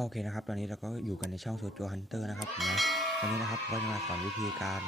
ก็โอเคนะครับ ตอนนี้เราก็อยู่กันในช่องโซจูฮันเตอร์นะครับผมนะตอนนี้นะครับก็จะมาสอนวิธีการ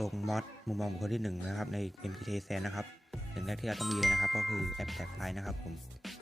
ลงมอดมุมมองบุคคลที่หนึ่งนะครับใน MGT s a n นะครับสิ่งแรกที่เราต้องมีเลยนะครับ ก็คือแอปแท็กไฟล์นะครับผม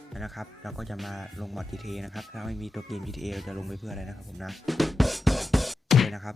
แล้วนะครับ เราก็จะมาลงมอด GTA นะครับ ถ้าไม่มีตัวเกม GTA เราจะลงไปเพื่ออะไรนะครับผมนะโอเคนะครับ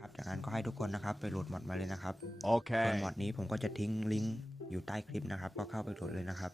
ครับจากนั้นก็ให้ทุกคนนะครับไปโหลดมอดมาเลยนะครับส่วน Okay. มอดนี้ผมก็จะทิ้งลิงก์อยู่ใต้คลิปนะครับ ก็เข้าไปโหลดเลยนะครับ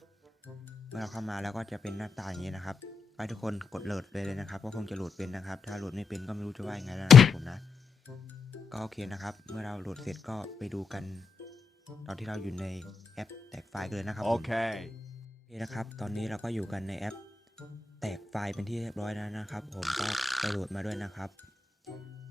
เมื่อเราเข้ามาแล้วก็จะเป็นหน้าตาอย่างนี้นะครับไป ทุกคนกดโหลดเลยเลยนะครับ ก็คงจะโหลดเป็นนะครับ ถ้าโหลดไม่เป็นก็ไม่รู้จะว่ายังไงแล้วนะครับผมนะ ก็โอเคนะครับ เมื่อเราโหลดเสร็จก็ไปดูกัน ตอนที่เราอยู่ในแอปแตกไฟล์กันเลยนะครับผม Okay. โอเคนะครับ ตอนนี้เราก็อยู่กันในแอป แตกไฟล์เป็นที่เรียบร้อยแล้วนะครับ ผมก็ไปโหลดมาด้วยนะครับ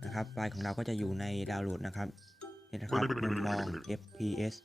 นะครับ ไฟล์ของเราก็จะอยู่ในดาวน์โหลดนะครับนี่นะครับมุมมอง FPS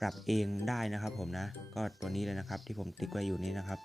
ปรับเองได้นะครับผมนะ ก็ตัวนี้เลยนะครับที่ผมติ๊กไว้อยู่นี้นะครับ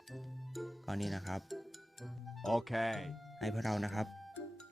ก็นี่นะครับ Okay. ให้พวกเรานะครับ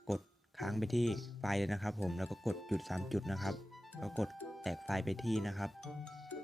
กดค้างไปที่ไฟล์เลยนะครับ ผมแล้วก็กดจุด 3 จุดนะครับแล้วกดแตกไฟล์ไปที่นะครับ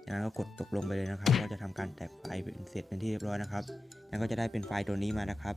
จากนั้นก็กดตกลงไปเลยนะครับ ก็จะทำการแตกไฟล์เป็นเสร็จเป็นที่เรียบร้อยนะครับแล้วก็จะได้เป็นไฟล์ตัวนี้มานะครับ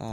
ก็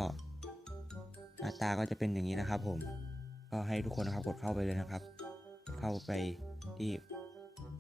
หน้าตาก็จะเป็นอย่างนี้นะครับ ผมก็ให้ทุกคนนะครับกดเข้าไปเลยนะครับ เข้าไปที่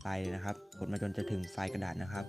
ไฟล์เลยนะครับ กดมาจนจะถึงไฟล์กระดาษนะครับ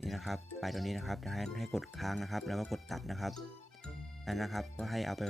นี่นะครับไฟล์ตัวนี้นะครับจะให้ให้กดค้างนะครับ แล้วก็กดตัดนะครับนั้นนะครับก็ให้เอาไป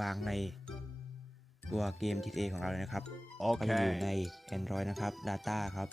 วางในตัวเกม GTA ของเราเลยนะครับก็จะอยู่ใน Okay. Android นะครับ Data ครับ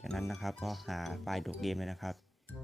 จากนั้นนะครับก็หาไฟล์โดดเกมเลยนะครับ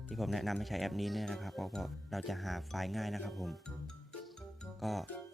ที่ผมแนะนำให้ใช้แอปนี้เนี่ยนะครับ เพราะว่าเราจะหาไฟล์ง่ายนะครับผม ก็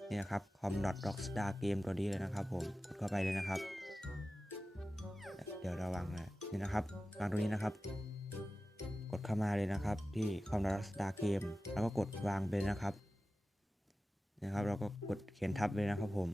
นี่นะครับ com.rockstar game ตัวนี้เลยนะครับผม กดเข้าไปเลยนะครับ เดี๋ยวเราวางนะนี่นะครับวางตรงนี้นะครับ กดเข้ามาเลยนะครับ ที่ com.rockstar game แล้วก็กดวางไปเลยนะครับ นะครับ เราก็กดเขียนทับเลยนะครับผม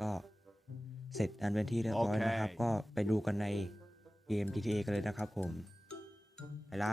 ก็เสร็จอันเป็นที่เรียบร้อยนะครับโอเคก็ไปดูกันในเกม GTA กันเลยนะครับ ผมไปละ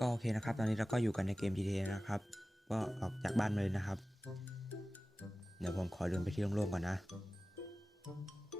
ก็โอเคนะครับ ตอนนี้เราก็อยู่กันในเกม GTA นะครับ ก็ออกจากบ้านมาเลยนะครับ เดี๋ยวผมขอเดินไปที่โล่งๆก่อนนะ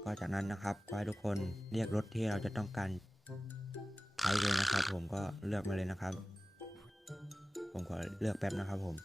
ก็จากนั้นนะครับก็ให้ทุกคนเรียกรถที่เราจะต้องการใช้เลยนะครับ ผมก็เลือกมาเลยนะครับ ผมขอเลือกแป๊บนะครับผม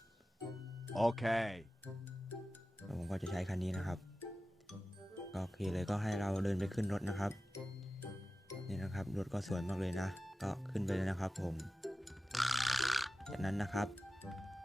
Okay. แล้วผมก็จะใช้คันนี้นะครับก็โอเคเลยก็ให้เราเดินไปขึ้นรถนะครับนี่นะครับรถก็สวยมากเลยนะ ก็ขึ้นไปเลยนะครับ ผม จากนั้นนะครับ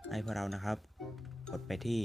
ให้พวกเรานะครับ กดไปที่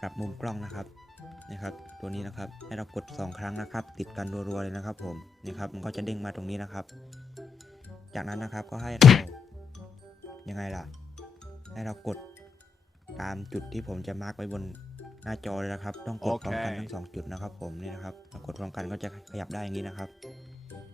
ปรับมุมกล้องนะครับ นี่ครับตัวนี้นะครับให้เรากด 2 ครั้งนะครับ ติดกันรัวๆเลยนะครับ ผมนี่ครับมันก็จะเด้งมาตรงนี้นะครับ จากนั้นนะครับก็ให้เรายังไงล่ะ ให้เรากดตามจุดที่ผมจะมาร์กไว้บนหน้าจอเลยนะครับ ต้องกดพร้อมกันโอเคทั้งสองจุดนะครับ ผมนี่นะครับพอกดพร้อมกันก็จะขยับได้อย่างนี้นะครับ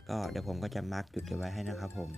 ก็เดี๋ยวผมก็จะมาร์กจุดเก็บไว้ให้นะครับ ผม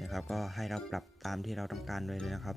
นะครับก็ให้เราปรับตามที่เราต้องการเลยเลยนะครับ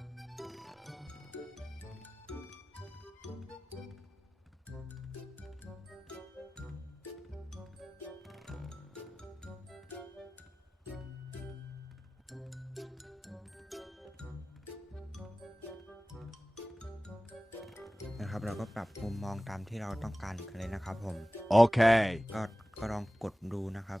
นะครับ เราก็ปรับมุมมองตามที่เราต้องการกันเลยนะครับ ผม Okay. ก็ก็ลองกดดูนะครับ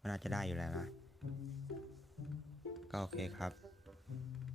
มันน่าจะได้อยู่แล้วนะก็โอเคครับ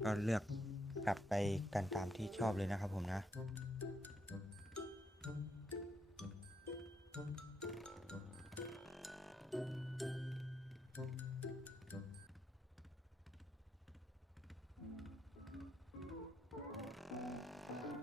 ก็เลือกปรับไปกันตามที่ชอบเลยนะครับผมนะ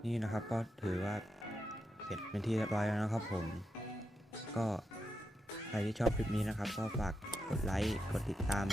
นี่นะครับก็ถือว่าเสร็จเป็นที่เรียบร้อยแล้วนะครับผม ก็ใครที่ชอบคลิปนี้นะครับ ก็ฝากกดไลค์กดติดตาม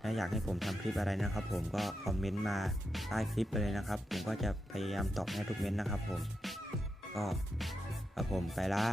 และอยากให้ผมทำคลิปอะไรนะครับ ผมก็คอมเมนต์มาใต้คลิปไปเลยนะครับ ผมก็จะพยายามตอบให้ทุกเม้นต์นะครับ ผมก็ครับผมไปละ